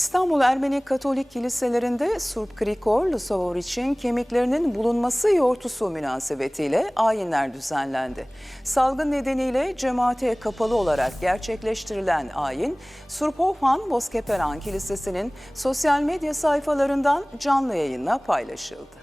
İstanbul Ermeni Katolik kiliselerinde Surp Krikor Lusavoriç'in kemiklerinin bulunması yortusu münasebetiyle ayinler düzenlendi. Salgın nedeniyle cemaate kapalı olarak gerçekleştirilen ayin, Surpofan Boskeperan Kilisesi'nin sosyal medya sayfalarından canlı yayınla paylaşıldı.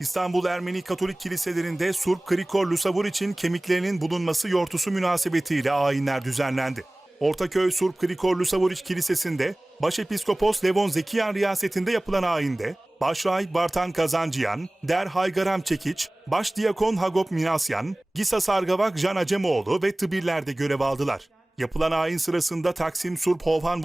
İstanbul Ermeni Katolik kiliselerinde Surp Krikor Lusavuriç'in kemiklerinin bulunması yortusu münasebetiyle ayinler düzenlendi. Ortaköy Surp Krikor Lusavuriç Kilisesi'nde Başepiskopos Levon Zekiyan riyasetinde yapılan ayinde Başray Bartan Kazancıyan, Der Haygaram Çekiç, Başdiyakon Hagop Minasyan, Gisa Sargavak Jan Acemoğlu ve tıbirler de görev aldılar. Yapılan ayin sırasında Taksim Surp Hovhan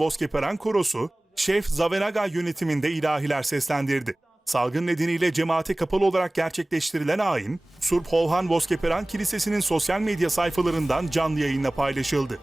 Voskeperan Korosu, Şef Zavenaga yönetiminde ilahiler seslendirdi. Salgın nedeniyle cemaate kapalı olarak gerçekleştirilen ayin, Surp Hovhan Voskeperan Kilisesi'nin sosyal medya sayfalarından canlı yayınla paylaşıldı.